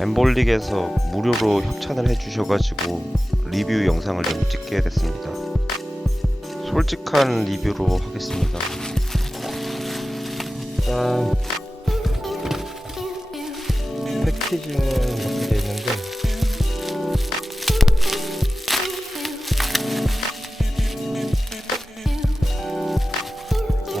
엠볼릭에서 무료로 협찬을 해주셔가지고 리뷰 영상을 좀 찍게 됐습니다. 솔직한 리뷰로 하겠습니다. 일단 패키징은 이렇게 돼 있는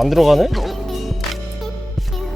안 들어가네?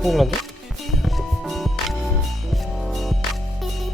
큰일 났네?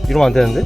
이러면 안 되는데?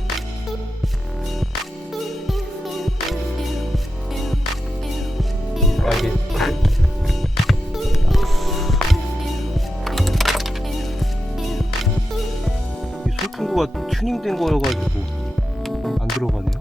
아, 이게. 이 소풍구가 튜닝된 거여가지고 안 들어가네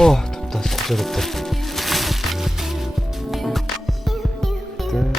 어, 덥다. 진짜 덥다. 음.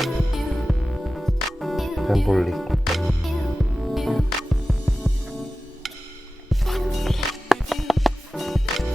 벤볼릭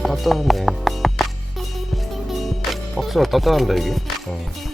따뜻하네 박스가 따뜻한데 이게 어.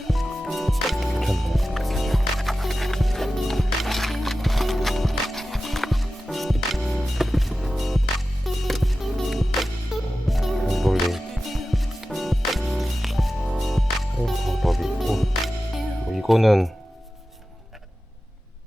뭐 이거는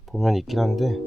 보면 있긴 한데.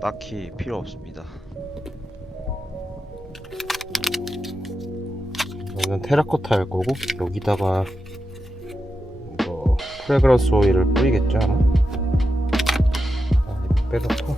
딱히 필요 없습니다. 이거는 테라코타 할 거고 여기다가 이거 프레그런스 오일을 뿌리겠죠 아마? 아, 빼놓고.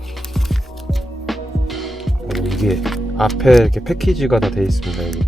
그리고 이게 앞에 이렇게 패키지가 다 돼 있습니다 여기.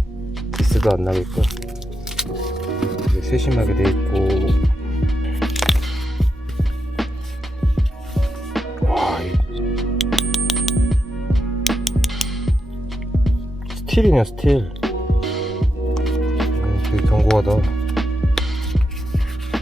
기스도 안 나게끔 세심하게 돼 있고 스틸이네 스틸 음, 되게 견고하다.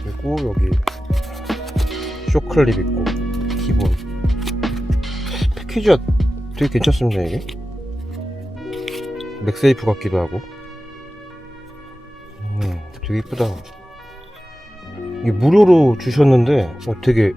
그리고 여기 쇼클립 있고 기본 패키지가 되게 괜찮습니다 이게. 맥세이프 같기도 하고. 음, 되게 이쁘다. 이게 무료로 주셨는데 어, 되게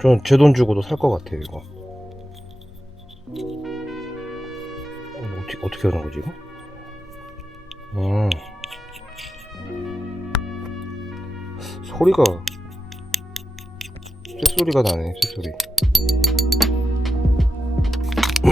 저는 제 돈 주고도 살 것 같아요 이거. 어, 어떻게 어떻게 하는 거지 이거? 음. 소리가 쇳소리가 나네 쇳소리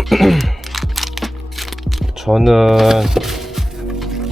저는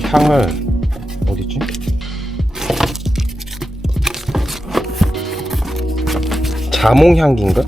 향을 어디지? 자몽향기인가?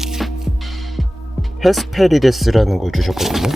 헤스페리데스라는 걸 주셨거든요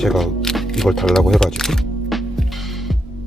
제가 이걸 달라고 해가지고.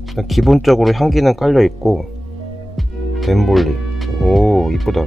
일단 기본적으로 향기는 깔려 있고 벤볼리. 오 이쁘다.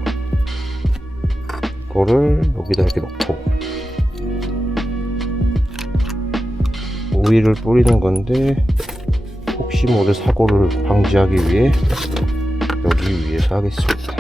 이거를 여기다 이렇게 넣고. 오일을 뿌리는 건데 혹시 모를 사고를 방지하기 위해 여기 위에서 하겠습니다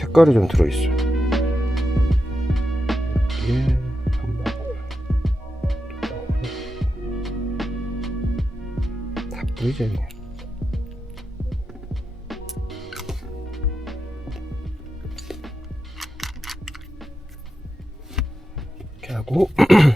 색깔이 좀 들어있어요. 방울 다 이렇게 하고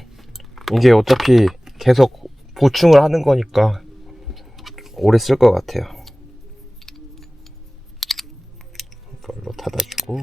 이게 어차피 계속 보충을 하는 거니까 오래 쓸 것 같아요 이걸로 닫아주고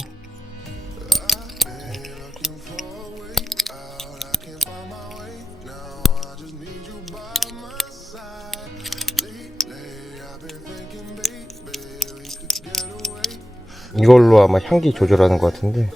이걸로 아마 향기 조절하는 것 같은데.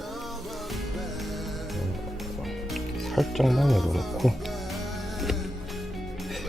음, 살짝만 열어놓고.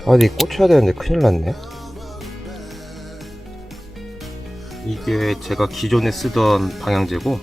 아 근데 꽂혀야 되는데 큰일 났네 이게 제가 기존에 쓰던 방향제고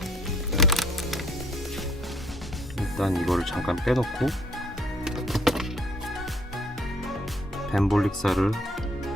일단 이거를 잠깐 빼놓고 벤볼릭사를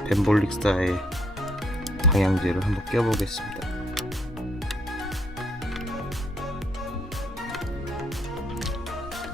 벤볼릭사의 방향제를 한번 껴보겠습니다.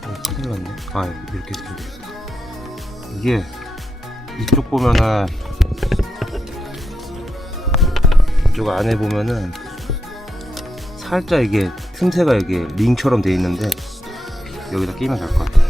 어, 큰일 났네. 아, 이렇게 생겼어. 이게 이쪽 보면은 이쪽 안에 보면은 살짝 이게 틈새가 이게 링처럼 돼 있는데 여기다 끼면 될 것 같아요.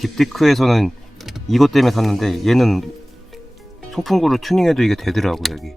딥디크에서는 이것 때문에 샀는데 얘는 송풍구를 튜닝해도 이게 되더라고요 여기.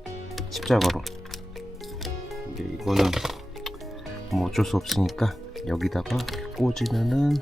십자가로. 이제 이거는 뭐 어쩔 수 없으니까 여기다가 꽂으면은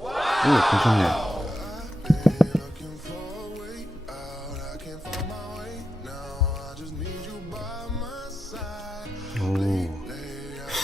오 괜찮네 오,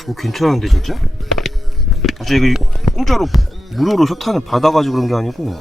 오 괜찮은데 진짜? 아, 저 이거 공짜로 무료로 쇼탄을 받아가지고 그런 게 아니고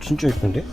진짜 예쁜데?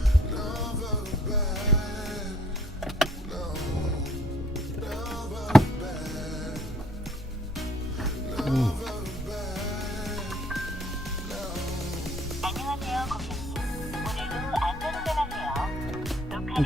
음,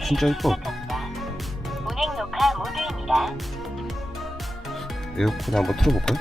진짜 예뻐. 운행 녹화 모드입니다. 에어컨 한번 틀어볼까요?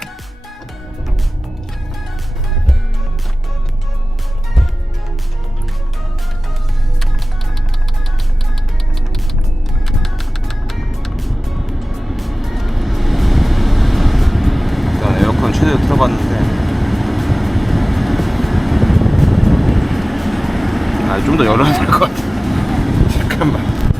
아좀더 열어야 될 것 같아. 잠깐만.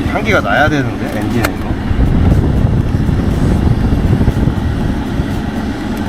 이 향기가 나야 되는데 엔진에 이거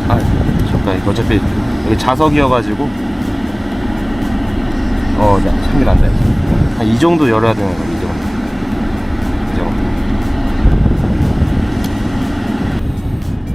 아 이거 어차피 여기 자석이어가지고. 어 네, 향기 난다 한이 정도 열어야 되는 거야 이 정도. 이 정도.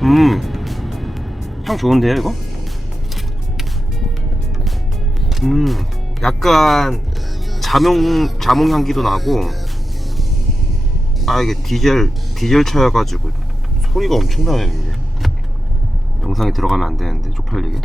음 향 좋은데요 이거? 음 약간 자몽 자몽 향기도 나고. 아 이게 디젤 디젤 차여가지고 소리가 엄청나요 이게 영상이 들어가면 안 되는데 쪽팔리게.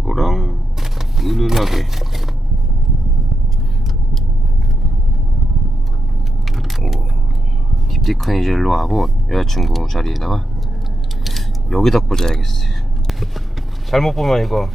이거랑 은은하게. 오. 딥디큰 이젤로 하고 여자친구 자리에다가 여기다 꽂아야겠어요 잘못 보면 이거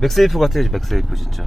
맥세이프 같아요 맥세이프 진짜.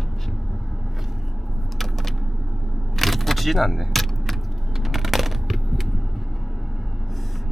꽂히진 않네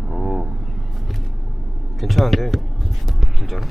오 괜찮은데? 진짜로?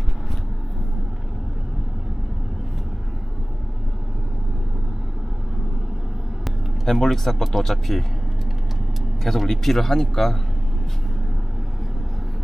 엠볼릭사 것도 어차피 계속 리필을 하니까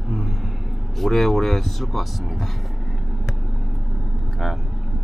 음, 오래오래 쓸 것 같습니다 아,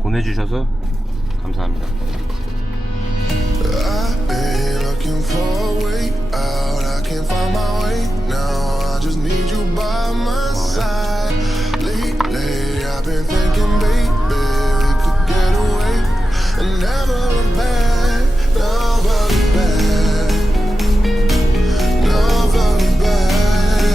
보내주셔서 감사합니다